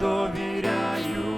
довіряю.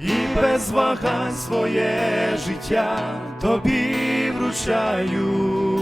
І без вагань своє життя тобі вручаю,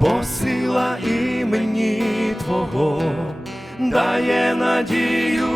бо сила імені Твого дає надію,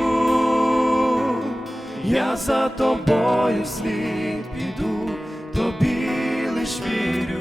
я за тобою слід піду, тобі лиш вірю.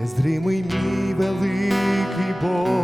Незримий мій великий Бог,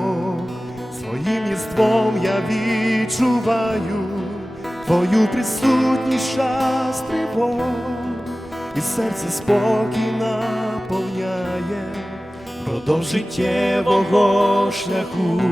своїм єством я відчуваю Твою присутність час тривог, і серце спокій наповняє продовж життєвого шляху,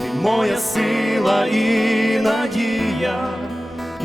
ти моя сила і надія,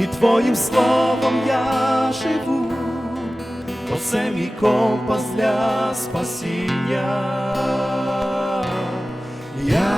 і Твоїм словом я живу. Бо це мій компас для спасіння.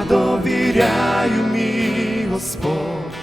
Довіряю, мій Господь,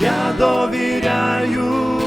я довіряю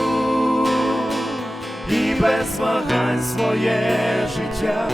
і без вагань своє життя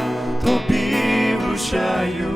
тобі вручаю,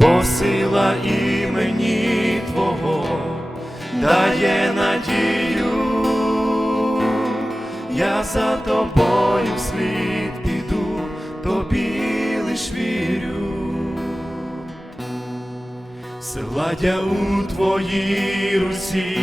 бо сила імені Твого дає надію. Я за тобою вслід піду, тобі Силадя у твоїй руці,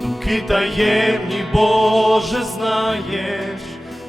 думки таємні, Боже, знаєш,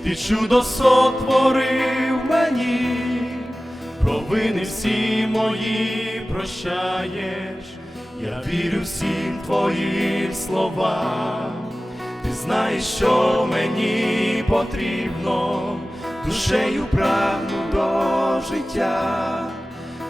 ти чудо сотворив мені, провини всі мої прощаєш, я вірю всім твоїм словам. Ти знаєш, що мені потрібно, душею прагну до життя,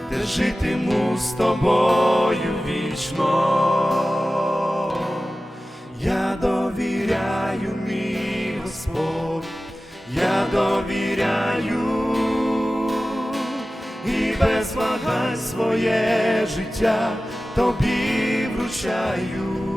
де житиму з тобою вічно. Я довіряю, мій Господь, я довіряю і без вагань своє життя тобі вручаю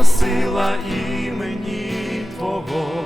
бо сила імені Твого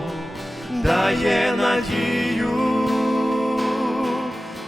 дає надію,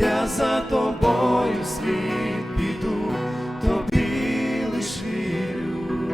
я за тобою слід піду, тобі лиш вірю,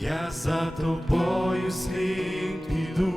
я за тобою слід піду,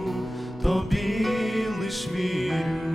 тобі лиш вірю.